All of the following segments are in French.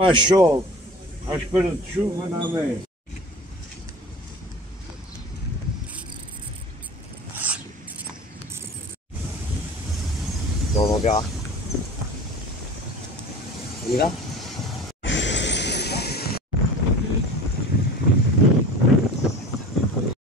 Achou. À espera de chuva, não é? Bon, on verra. On y va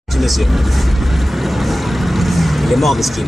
Petit Il est mort, espelho?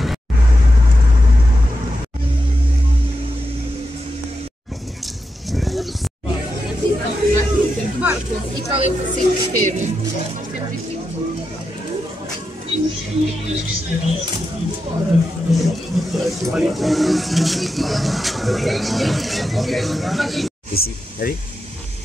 Ici, t'as vu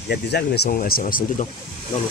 Il y a des algues, mais elles sont, sont, elles sont dedans, dans l'eau.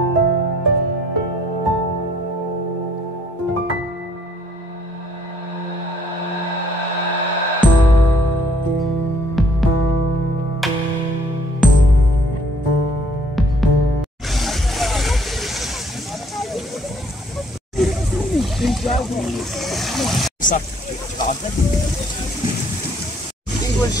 English.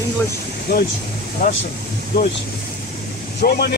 English. Deutsch. Russian. Deutsch. German.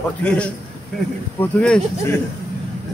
Português. Português?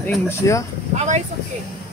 English, yeah?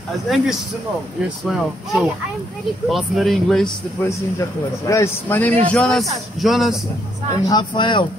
As English to know. Espanhol. Show. I'm very good. Fala primeiro em inglês, depois já conversa. Guys, my name is Jonas, Jonas and Rafael.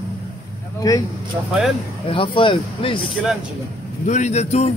Okay? Rafael. Rafael, please, Michelangelo. during the tour,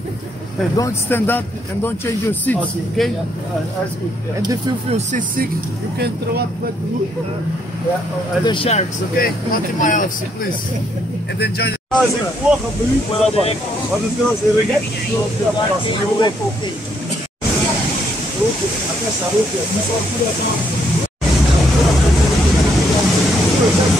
uh, don't stand up and don't change your seats, okay? okay? Yeah, uh, good, yeah. And if you feel seasick, you can throw up like, uh, yeah, the sharks, okay? Not in my house, please. And enjoy the... As the I'm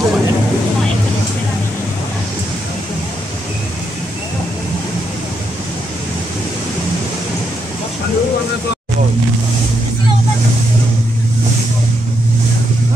gonna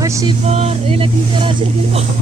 Ashi par, elak ni tera chindi você.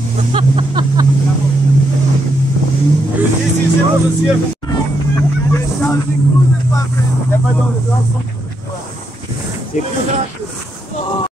Deixar de cruzes para frente. É para dar um traço.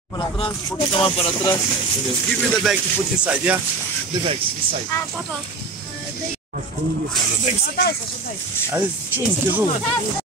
Para trás, volta mais para trás. Give me the bag to put inside, yeah? The bags inside. Ah, papa. Tem que ser. Ah, tinha que ser.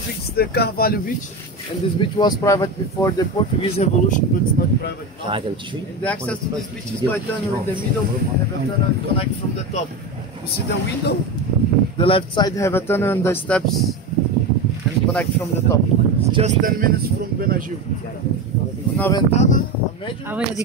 Beach is the Carvalho beach, and this beach was private before the Portuguese Revolution, but it's not private now. J'arrête un petit peu. And the access to this beach is by tunnel in the middle, have a tunnel connect from the top. You see the window? The left side have a tunnel and the steps and connect from the top. It's just 10 minutes from Benaju. Una ventana, a major. Ah ouais, des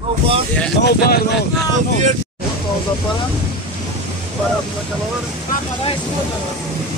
No bar, no bar, no, no beer. Pausa parar. Paramos naquela hora.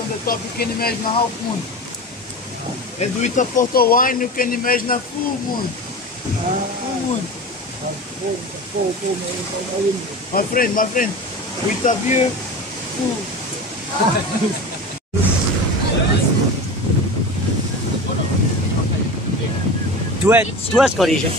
on the top you can imagine a half moon. And with a photo wine you can imagine a full moon. Full moon. My friend, my friend, with a view full. Tu es, tu es corrige.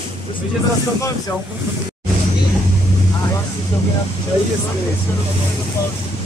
You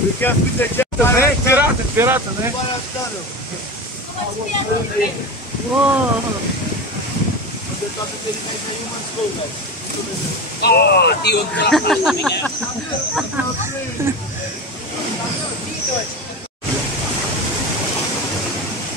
porque a fita aqui também é pirata, pirata, né? Oh, tío,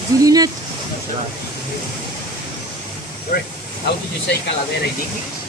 Julinet. Sorry, how did you say calavera in English?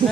moi.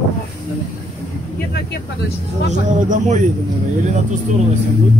Ah, Photo. Перебьемся. Уже домой едем или на ту сторону всем будет?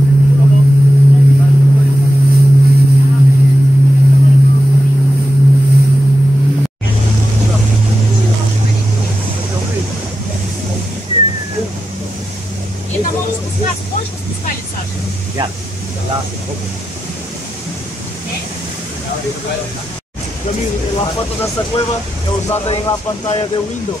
Pantalla de Windows.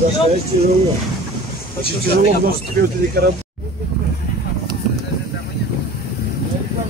Достать тяжело. Очень тяжело, потому что тебе вот эти корабли.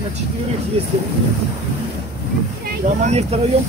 На четверых есть. Там они втроем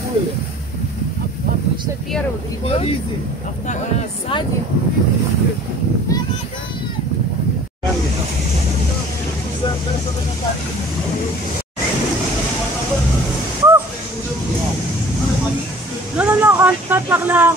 Non, non, non, rentre pas par là.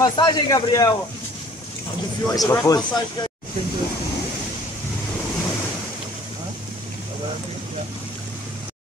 massagem, Gabriel? Mas qual foi?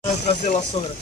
Vou trazer lá sogra.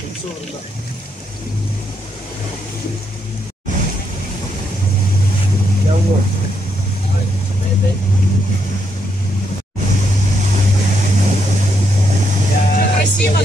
Tem sogro. E tá? é o outro? É cima.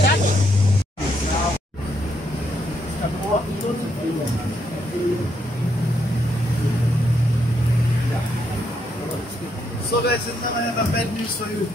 And now I have a bad news for you.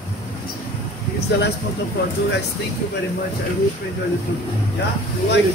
This is the last part of our tour, guys. Thank you very much. I hope you enjoyed the tour. Yeah? You like it?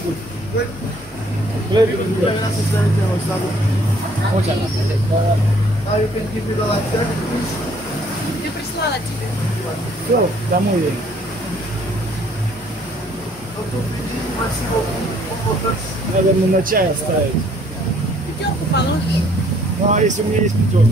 Good? Now you can give me the life jacket, please. Ты прислала тебе. Все, домой едем. Наверное, на чай оставить. Пятерку положишь. Ну, а если у меня есть пятерка?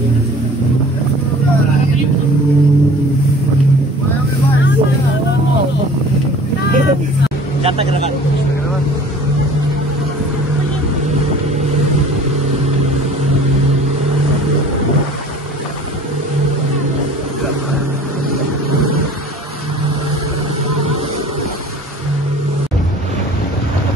Ya está grabando.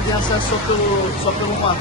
Só pelo, só pelo mar.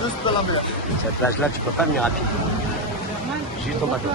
Juste pela mer. Cette plage-là, tu peux pas venir pied. Juste en bateau.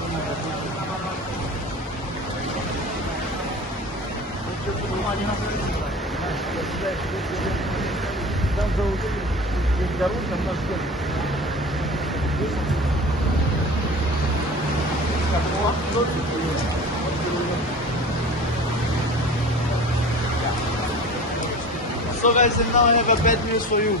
So guys, and now I have a bad news for you.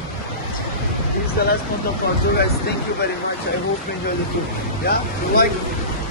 This is the last month of our tour, guys. Thank you very much. I hope you enjoyed the tour. Yeah? You like it?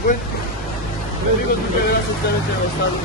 Good? Very good. Muchas gracias, espero que haya gustado.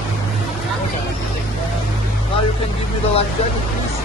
Now you can give me the life jacket, please.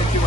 Thank you.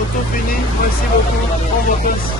Doutor Fini, merci beaucoup. Bon vacances.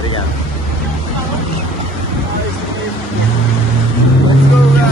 Obrigado. Let's go, guys.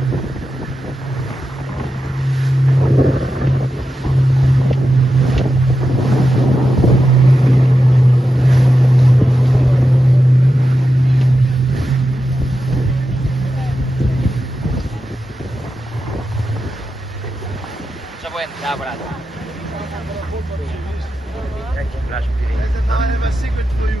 Now I have a secret for you.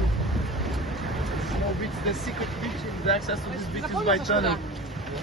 No, which the secret beach the access to this beach is by tunnel.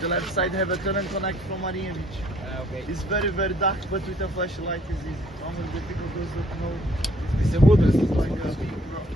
The left side have a tunnel connect from Marina Beach. Uh, okay. It's very very dark, but with a flashlight is easy. Only the people those that know. It's a wood. It's like a big rock.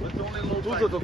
But only low tides.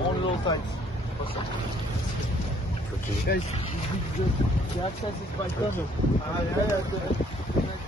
Only low tides. Guys, the, the access is by tunnel. Ah, yeah, yeah.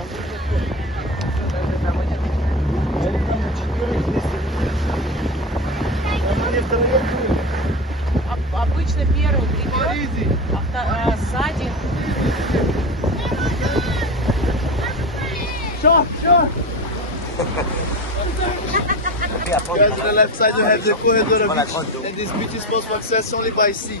side you have the Corredora Beach, and this beach is to access only by sea.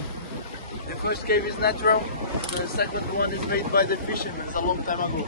The first cave is natural, the second one is made by the fishermen a long time ago.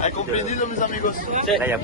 ¿Hay comprendido, mis amigos?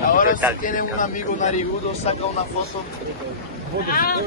Ahora si tienen un amigo narigudo, saca una foto.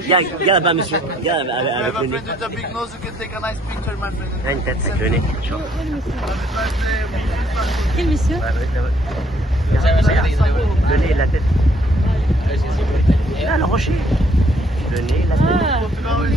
Viens, viens là-bas, monsieur. With a big nose, you can take a nice picture, my friend. Une tête. Quel monsieur? Ouais, ouais, ouais. Regarde, Le nez et la tête. Là, le rocher. Le nez la tête. Ah, Portugal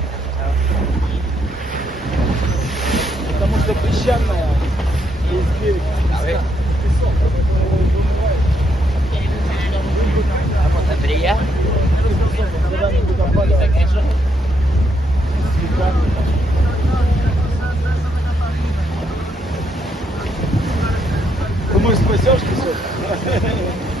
Думаю, спасешься все.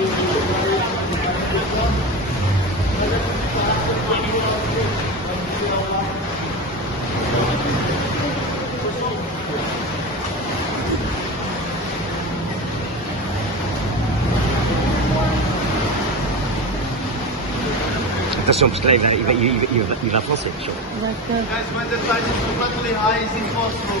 Это, собственно, и, je и, и, и вопрос решен. When the price is completely high, it's impossible.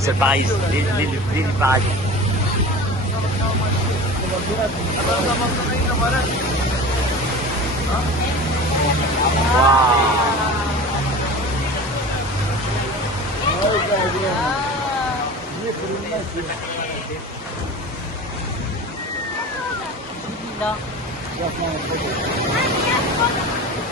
cáncer, país, lilipagem.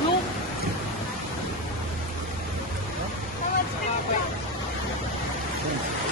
Wow.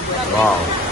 Wow.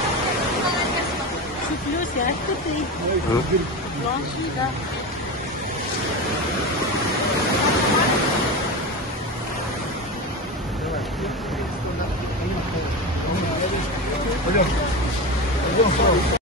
Olha, olha só.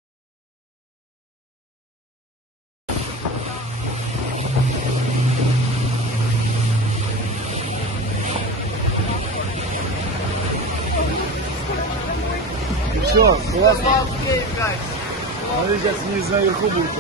смотри, как вниз наверху будет.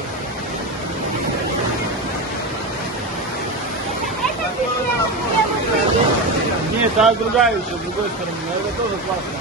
Нет, а другая еще, с другой стороны. А это тоже классно.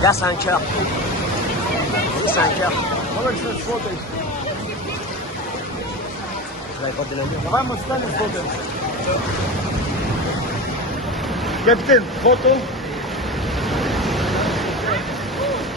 Я Санча. Ты Санча. Давай что сфоткай. Давай мы встанем фотоем. Капитан, фото.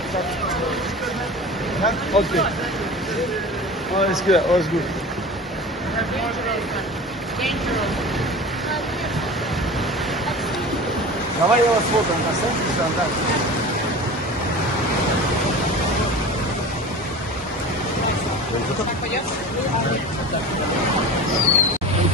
Thank you. Huh? Okay. Oh, it's good. Oh, it's good. Давай я вас фотом на селфи, да, да.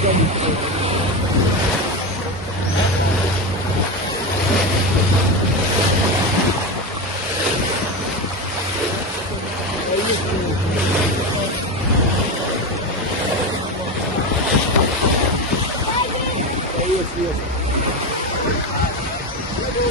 Поехали.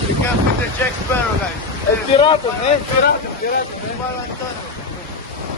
Si chiama Jack Sparrow, guys. È tirato, è tirato, è tirato. È tirato.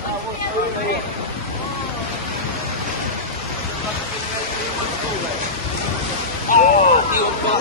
Ah, vuoi solo io. Oh, Dio, qua.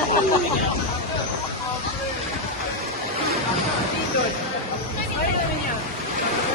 Thank you.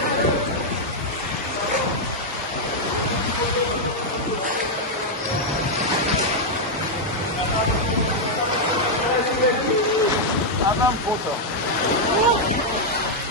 Адам фото.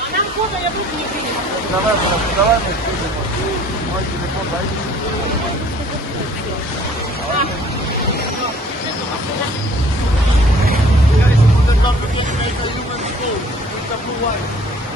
Она фото, я буду не видеть. Давай, брат, давай мы спустим. Мой телефон дай. Guys, on the top we can make a human skull with the blue line.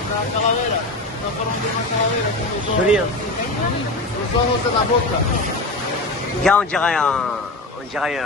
Una calavera. Una forma de una calavera con los ojos. Joli, hein Los ojos de la boca. Gars, on dirait un. On dirait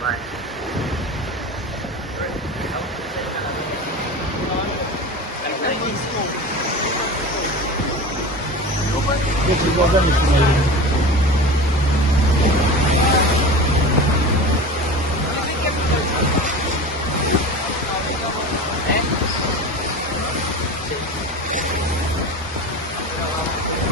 Right.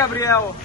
Gabriel?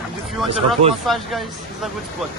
And if you want Let's a rock propose. massage, guys, it's a good spot.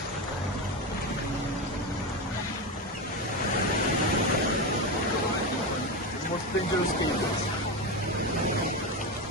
Most dangerous cages.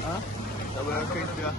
Huh? That way I can yeah.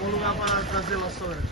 Bom lugar para trazer vassouras.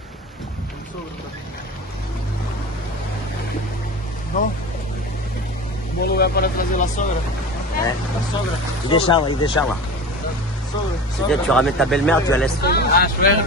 Bom? Bom lugar para trazer vassoura. Il décharge, il. Sogra. Peut-être tu ramènes ta belle-mère, tu la laisses. Ah, suelo.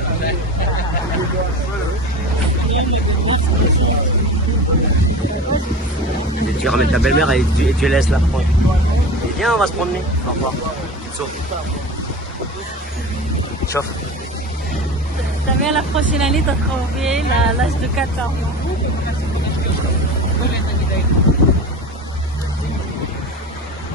Et tu ramènes ta belle-mère et tu, et tu la laisses là. Et viens, on va se promener. Au revoir. Chauffe. También la prochaine année, t'as trouvé l'âge de 14 ans.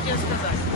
Herkes kazandı.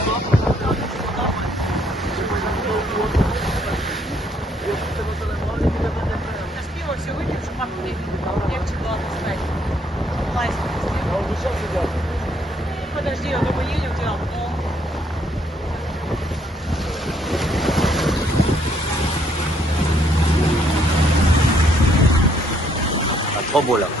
óvulo.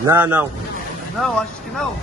Não? Non. Não, acho que não.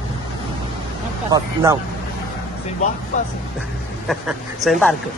Não, Sem barco passa. sem barco.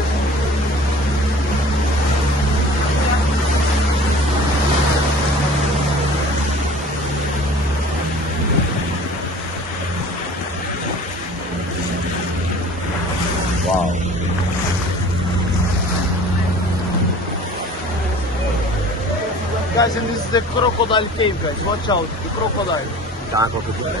crocodile came, guys. Watch out, the crocodile. Да, crocodile.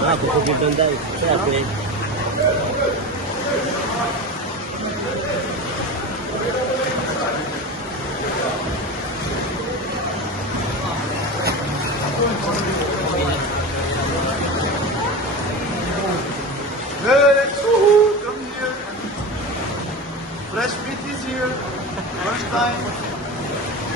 Да, крокодил Дандай. Все,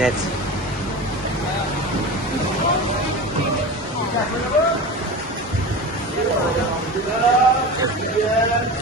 nett.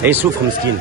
Ej, souffre, mesquine.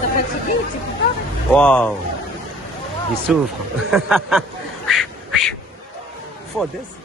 Ça fait Wow! He souffre. For this?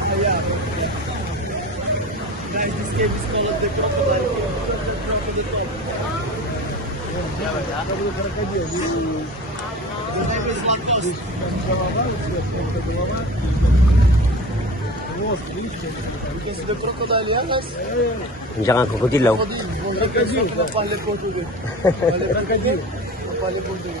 On dirait un crocodile là-haut. Crocodile. On va parler portugais. On va parler portugais.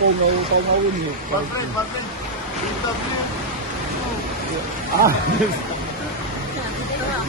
уполномоченный. Портрет, портрет, А,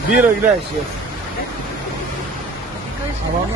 Бира, глянь сейчас.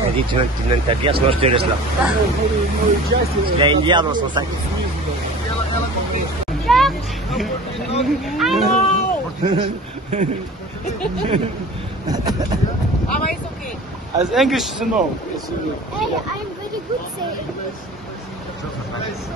Родителям Тинентап, я сможет Юрисла. Для индиануса садись. As English to know. Yes, you know.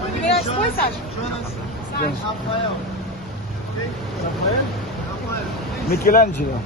Выбирай свой, Саш? Что у нас? Саш. Рафаэл. Рафаэл? Рафаэл. Микеланджело.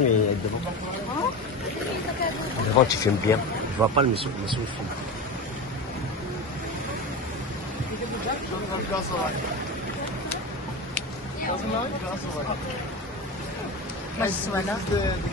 Bien être devant. Devant, tu filmes bien. Je vois pas le monsieur, le monsieur filme.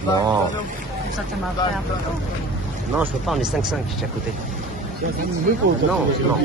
Non, non, je peux pas, on est 5-5, je suis à côté. Non, non.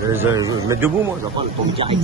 Je, je, je, je mets debout, moi, je vais prendre ton direct.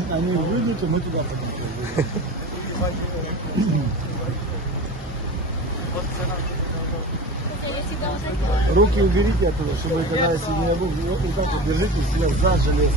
Руки уберите оттуда, чтобы когда если не буду, вот так вот держите себя за железо.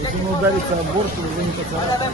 Если не ударится об борт, то вы не поцарапаете.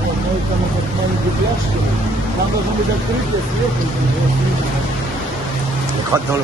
Вот, ну, и там этот маленький пляж, что ли, там должно быть открытие сверху, и там же Les crottes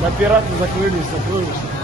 На пираты закрыли сокровища.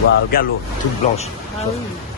Voilà, le galop, toute blanche. Ah oui.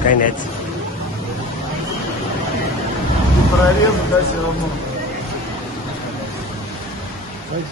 Skynet. И прорезы, да, все равно. Знаете,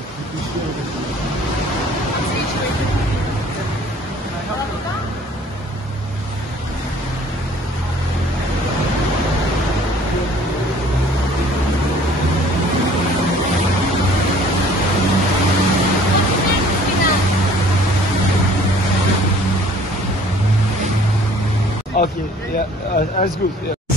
alles gut. Yeah.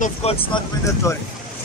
Of course, not mandatory.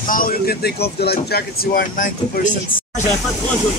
Now you can take off the life jackets. You are 90%. J'avais pas trop jaune.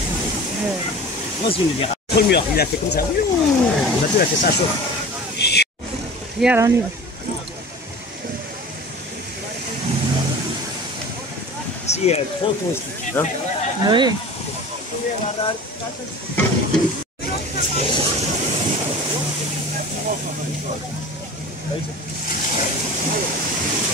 Moi, je me dirais. Trop le mur, il a fait comme ça. Il a il a fait ça chaud. Viens, on y va. Si, euh, trop touristique. Hein? Oui. Vraiment, vraiment,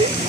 লাগে